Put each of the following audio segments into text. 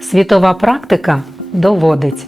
Світова практика доводить,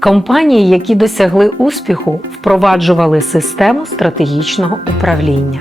компанії, які досягли успіху, впроваджували систему стратегічного управління.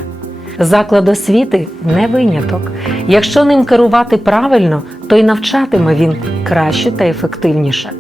Заклад освіти не виняток. Якщо ним керувати правильно, то й навчатиме він краще та ефективніше.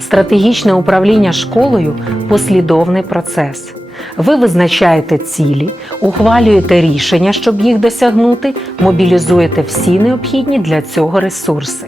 Стратегічне управління школою послідовний процес. Ви визначаєте цілі, ухвалюєте рішення, щоб їх досягнути, мобілізуєте всі необхідні для цього ресурси.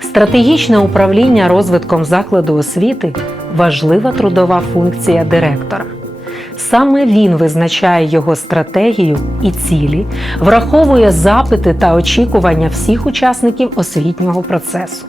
Стратегічне управління розвитком закладу освіти важлива трудова функція директора. Саме він визначає його стратегію і цілі, враховує запити та очікування всіх учасників освітнього процесу.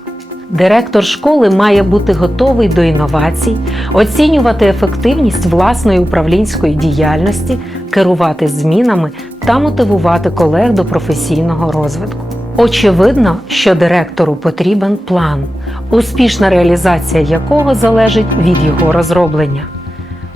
Директор школи має бути готовий до інновацій, оцінювати ефективність власної управлінської діяльності, керувати змінами та мотивувати колег до професійного розвитку. Очевидно, що директору потрібен план, успішна реалізація якого залежить від його розроблення.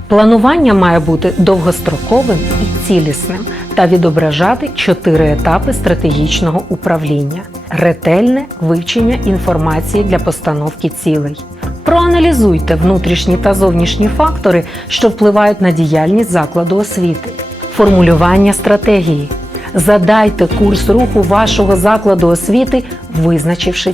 Планування має бути довгостроковим і цілісним та відображати чотири етапи стратегічного управління: ретельне вивчення інформації для постановки цілей. Проаналізуйте внутрішні та зовнішні фактори, що впливають на діяльність закладу освіти, формулювання стратегії. Задайте курс руху вашого закладу освіти, визначивши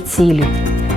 цілі,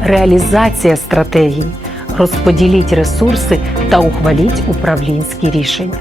реалізація стратегії. Розподіліть ресурси та ухваліть управлінські рішення.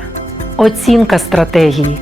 Оцінка стратегії.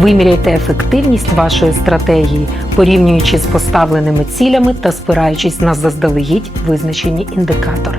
Виміряйте ефективність вашої стратегії, порівнюючи з поставленими цілями та спираючись на заздалегідь визначені індикатори.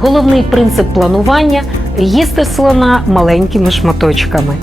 Головний принцип планування їсти слона маленькими шматочками.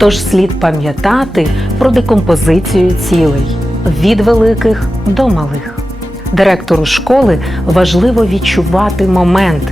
Тож слід пам'ятати про декомпозицію цілей від великих до малих. Директору школи важливо відчувати момент.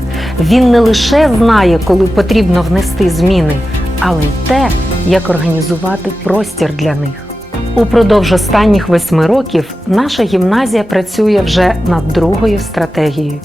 Він не лише знає, коли потрібно внести зміни, але й те, як організувати простір для них. Упродовж останніх восьми років наша гімназія працює вже над другою стратегією.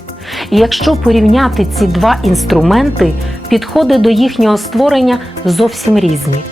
І якщо порівняти ці два інструменти, підходи до їхнього створення зовсім різні.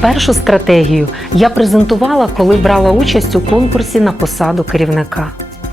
Першу стратегію я презентувала, коли брала участь у конкурсі на посаду керівника.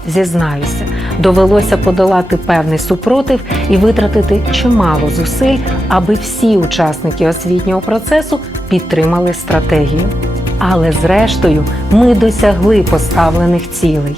Зізнаюся, довелося подолати певний супротив і витратити чимало зусиль, аби всі учасники освітнього процесу підтримали стратегію. Але зрештою ми досягли поставлених цілей.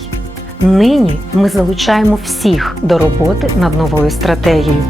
Нині ми залучаємо всіх до роботи над новою стратегією.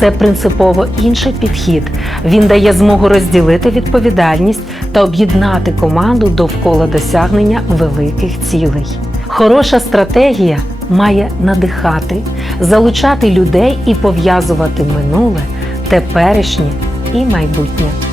Це принципово інший підхід. Він дає змогу розділити відповідальність та об'єднати команду довкола досягнення великих цілей. Хороша стратегія має надихати, залучати людей і пов'язувати минуле, теперішнє і майбутнє.